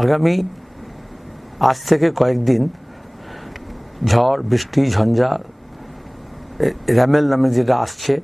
আগামী আজ থেকে কয়েকদিন ঝড়, বৃষ্টি, ঝঞ্ঝা র্যামেল নামে যেটা আসছে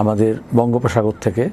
আমাদের বঙ্গোপসাগর থেকে,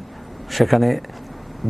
সেখানে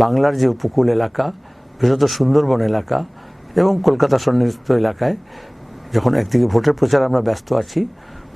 বাংলার যে উপকূল এলাকা, বিশেষত সুন্দরবন এলাকা এবং কলকাতা সন্নিহিত এলাকায় যখন একদিকে ভোটের প্রচার আমরা ব্যস্ত আছি,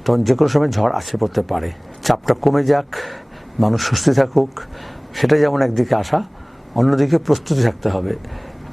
তখন যে কোনো সময় ঝড় আসে পড়তে পারে। চাপটা কমে যাক, মানুষ সুস্থ থাকুক সেটা যেমন একদিকে আসা অন্যদিকে প্রস্তুতি থাকতে হবে।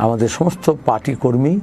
আমাদের সমস্ত পার্টি কর্মী,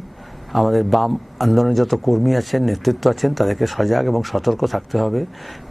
আমাদের বাম আন্দোলনের যত কর্মী আছেন, নেতৃত্ব আছেন, তাদেরকে সজাগ এবং সতর্ক থাকতে হবে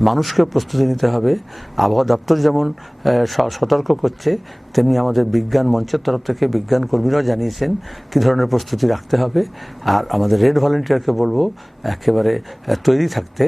মানুষকে প্রস্তুতি নিতে হবে। আবহাওয়া দপ্তর যেমন সতর্ক করছে, তেমনি আমাদের বিজ্ঞান মঞ্চের তরফ থেকে বিজ্ঞান কর্মীরাও জানিয়েছেন কী ধরনের প্রস্তুতি রাখতে হবে। আর আমাদের রেড ভলেন্টিয়ারকে বলব, একেবারে তৈরি থাকতে,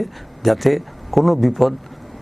যাতে কোনো বিপদ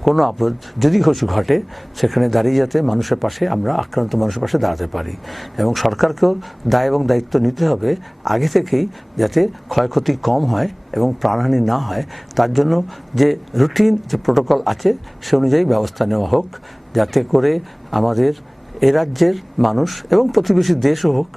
কোনো আপদ যদি কিছু ঘটে, সেখানে দাঁড়িয়ে যাতে মানুষের পাশে আমরা আক্রান্ত মানুষের পাশে দাঁড়াতে পারি। এবং সরকারকেও দায় এবং দায়িত্ব নিতে হবে আগে থেকেই যাতে ক্ষয়ক্ষতি কম হয় এবং প্রাণহানি না হয়। তার জন্য যে রুটিন, যে প্রোটোকল আছে, সে অনুযায়ী ব্যবস্থা নেওয়া হোক, যাতে করে আমাদের এ রাজ্যের মানুষ এবং প্রতিবেশী দেশও হোক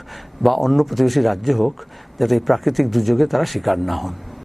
বা অন্য প্রতিবেশী রাজ্য হোক, যাতে এই প্রাকৃতিক দুর্যোগে তারা শিকার না হন।